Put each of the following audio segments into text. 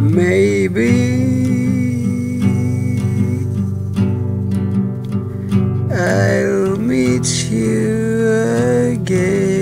Maybe I'll meet you again.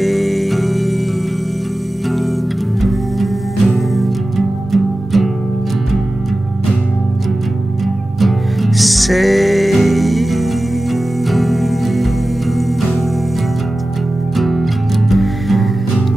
Say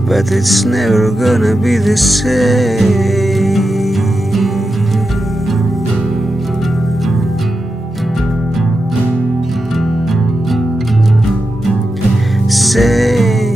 But it's never gonna be the same say.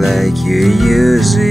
Like you do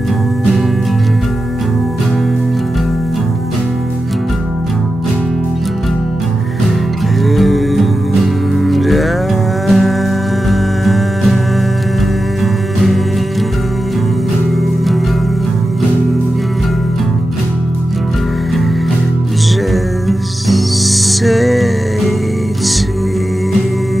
say to you?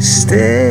Stay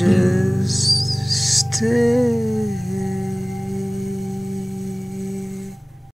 pictures.